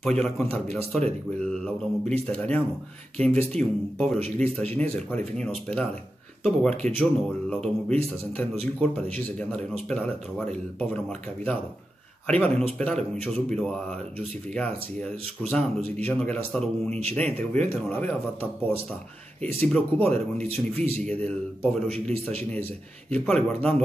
Voglio raccontarvi la storia di quell'automobilista italiano che investì un povero ciclista cinese il quale finì in ospedale. Dopo qualche giorno l'automobilista, sentendosi in colpa, decise di andare in ospedale a trovare il povero malcapitato. Arrivato in ospedale cominciò subito a giustificarsi, eh, scusandosi, dicendo che era stato un incidente, che ovviamente non l'aveva fatto apposta, e si preoccupò delle condizioni fisiche del povero ciclista cinese, il quale guardando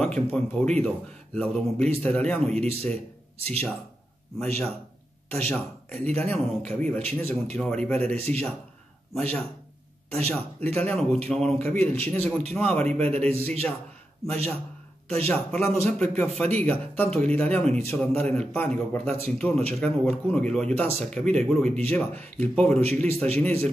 anche un po' impaurito l'automobilista italiano gli disse «Si già, ma già, ta già», e l'italiano non capiva, il cinese continuava a ripetere «Si già, ma già, ta già», l'italiano continuava a non capire, il cinese continuava a ripetere «Si già, ma già», da già, parlando sempre più a fatica, tanto che l'italiano iniziò ad andare nel panico, a guardarsi intorno, cercando qualcuno che lo aiutasse a capire quello che diceva il povero ciclista cinese, il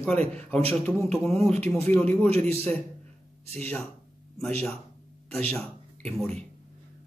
quale a un certo punto con un ultimo filo di voce disse «Sì già, ma già, da già» e morì.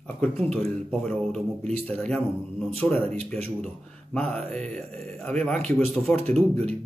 A quel punto il povero automobilista italiano non solo era dispiaciuto, ma eh, aveva anche questo forte dubbio di,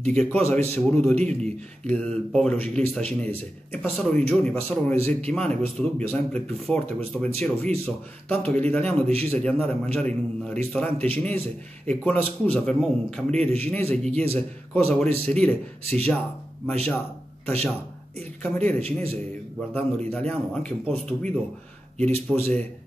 di che cosa avesse voluto dirgli il povero ciclista cinese. E passarono i giorni, passarono le settimane, questo dubbio sempre più forte, questo pensiero fisso, tanto che l'italiano decise di andare a mangiare in un ristorante cinese e con la scusa fermò un cameriere cinese e gli chiese cosa volesse dire si già, ma già, ta già. E il cameriere cinese, guardando l'italiano, anche un po' stupito, gli rispose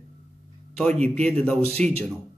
togli piede da ossigeno